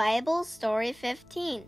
Bible Story 15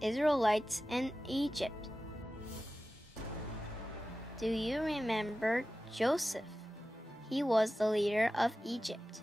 Israelites in Egypt. Do you remember Joseph? He was the leader of Egypt.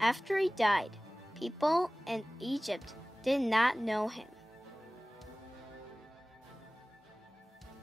After he died, people in Egypt did not know him.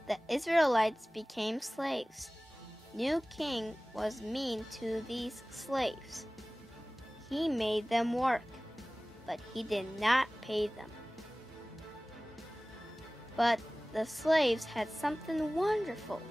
The Israelites became slaves. New king was mean to these slaves. He made them work, but he did not pay them. But the slaves had something wonderful.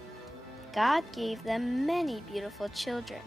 God gave them many beautiful children.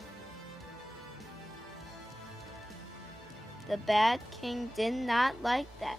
The bad king did not like that,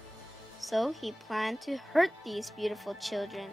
so he planned to hurt these beautiful children.